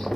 สวั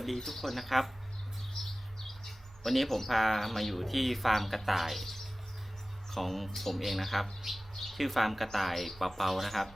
สดีทุกคนนะครับ วันนี้ผมพามาอยู่ที่ฟาร์มกระต่ายของผมเองนะครับ ชื่อฟาร์มกระต่ายปะเปานะครับ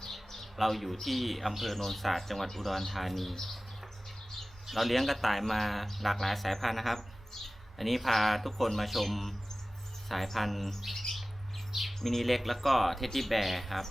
เราอยู่ที่อำเภอโนนสาดจังหวัดอุดรธานี เราเลี้ยงกระต่ายมาหลากหลายสายพันธุ์นะครับ อันนี้พาทุกคนมาชมสายพันธุ์ มินิเล็กแล้วก็เท็ดดี้แบร์ครับ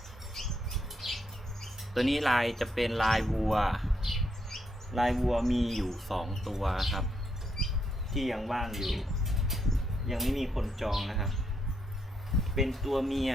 ตัวนี้ลายจะเป็นลายวัว ลายวัวมีอยู่สองตัวครับ ที่ยังว่างอยู่ ยังไม่มีคนจองนะครับ เป็นตัวเมีย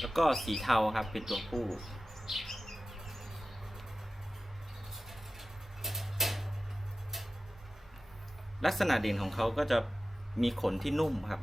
แล้วก็สีเทาครับเป็นตัวผู้ลักษณะเด่นของเขาก็จะมีขนที่นุ่มครับ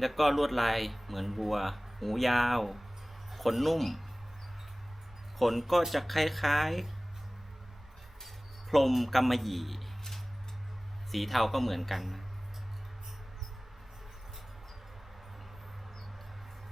แล้วก็ลวดลายเหมือนวัว หูยาว ขนนุ่ม ขนก็จะคล้ายๆ พรมกำมะหยี่ สีเทาก็เหมือนกัน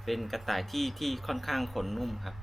เป็นกระต่ายที่ที่ค่อนข้างขนนุ่มครับ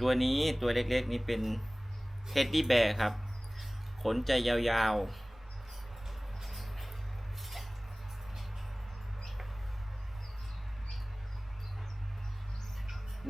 ตัวนี้ตัวเล็กๆ นี่เป็นเท็ดดี้แบร์ครับ ขนจะยาวๆ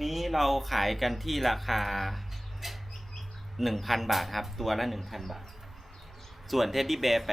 นี้เราขายกันที่ราคา 1,000 บาทครับ ตัวละ 1,000 บาท ส่วนเท็ดดี้แบร์800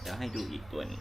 เดี๋ยวให้ดูอีกตัวหนึง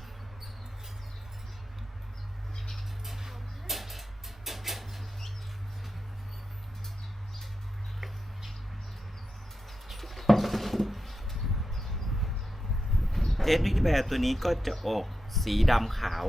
เท็ดดี้แบร์ตัวนี้ก็จะออกสีดำขาว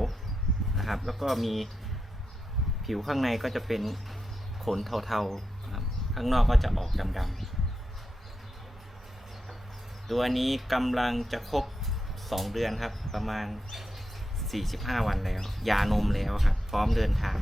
นะครับ แล้วก็มี ผิวข้างในก็จะเป็นขนเทาๆครับข้างนอกก็จะออกดำๆตัวนี้กำลังจะครบ 2 เดือนครับ ประมาณ 45 วันแล้ว ยานมแล้วครับ พร้อมเดินทาง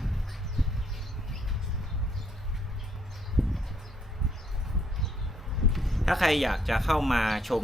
ถ้าใครอยากจะเข้ามาชม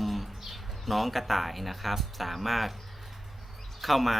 น้องกระต่ายนะครับ สามารถเข้ามา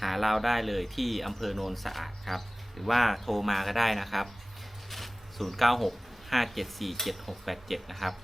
หาเราได้เลยที่อำเภอโนนสะอาดครับ หรือว่าโทรมาก็ได้นะครับ 096 574 7687 นะครับ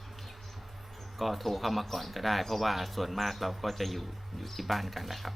ก็โทรเข้ามาก่อนก็ได้ เพราะว่าส่วนมากเราก็จะอยู่อยู่ที่บ้านกันนะครับ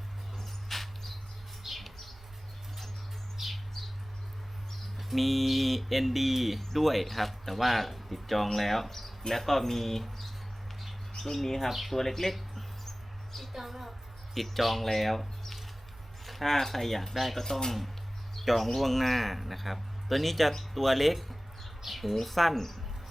มี ND ด้วยครับ แต่ว่าติดจองแล้ว แล้วก็มีรุ่นนี้ครับตัวเล็กที่จองแล้วๆติดจองแล้ว ถ้าใครอยากได้ก็ต้องจองล่วงหน้านะครับ ตัวนี้จะตัวเล็กหูสั้น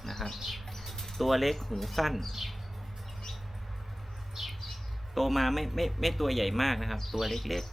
นะครับ ตัวเล็กหูสั้น โตมาไม่ไม่ไม่ตัวใหญ่มากนะครับ ตัวเล็ก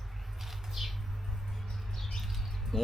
ๆหู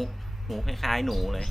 หูคล้ายๆหนูเลย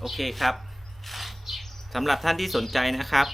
โอเคครับสำหรับท่านที่สนใจนะครับ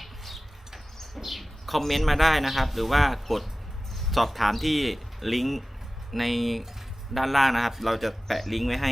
คอมเมนต์มาได้นะครับ หรือว่ากดสอบถามที่ลิงก์ในด้านล่างนะครับ เราจะแปะลิงก์ไว้ให้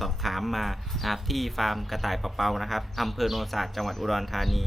สอบถามมานะครับที่ฟาร์มกระต่ายปะเปานะครับอำเภอโนนสาดจังหวัดอุดรธานี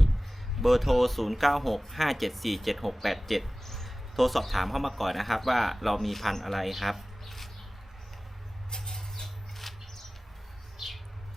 เบอร์โทร 0965747687 โทรสอบถามเข้ามาก่อนนะครับว่าเรามีพันธุ์อะไรครับ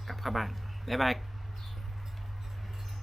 กลับเข้าบ้าน บ๊ายบาย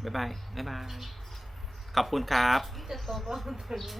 บ๊ายบาย บ๊ายบาย ขอบคุณครับที่จะโตกว่าตัวนี้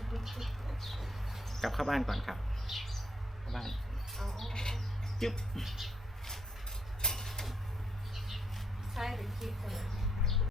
กลับเข้าบ้านก่อนครับเข้าบ้าน เอาเอาเอาจึ๊บ ใช่หรือคิดกันนะ